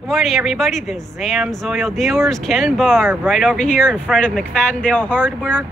Good morning, everybody. This is AMSOIL Dealers, Ken and Barb, right over here in front of McFadden Dale Hardware,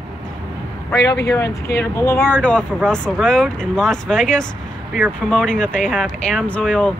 right over here on Decatur Boulevard off of Russell Road in Las Vegas. We are promoting that they have AMSOIL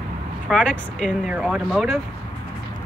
products in their automotive.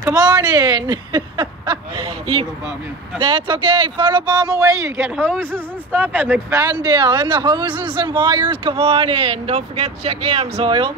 Come on in. I don't want to You- photobomb you. That's okay. Photobomb away. You get hoses and stuff at McFadden Dale. And the hoses and wires, come on in. Don't forget to check AMSOIL.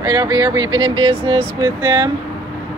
Right over here, we've been in business with them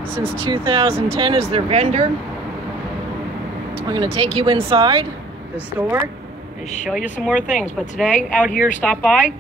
since 2010 as their vendor. I'm going to take you inside the store and show you some more things. But today, out here, stop by.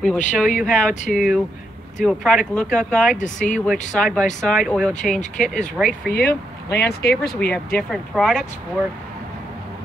We will show you how to do a product lookup guide to see which side-by-side oil change kit is right for you. Landscapers, we have different products for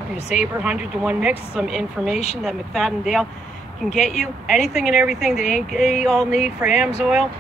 your Saber 100 to 1 mix, some information that McFadden Dale can get you. Anything and everything that they all need for AMSOIL,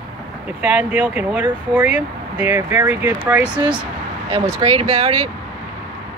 McFadden Dale can order it for you. They're very good prices. And what's great about it,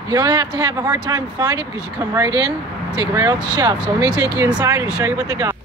you don't have to have a hard time to find it because you come right in, take it right off the shelf. So let me take you inside and show you what they got.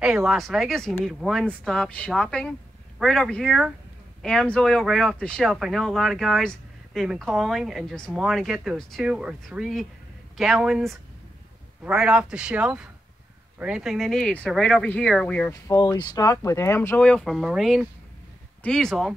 Hey, Las Vegas, you need one-stop shopping. Right over here, AMSOIL right off the shelf. I know a lot of guys, they've been calling and just want to get those two or three gallons right off the shelf or anything they need. So right over here, we are fully stocked with AMSOIL from Marine Diesel.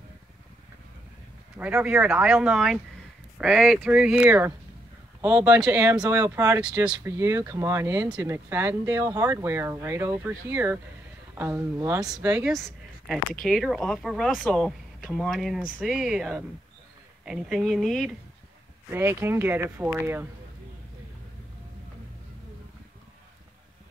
Right over here at aisle nine, right through here. Whole bunch of AMSOIL products just for you. Come on in to McFadden Dale Hardware right over here in Las Vegas at Decatur off of Russell. Come on in and see. Um, anything you need, they can get it for you.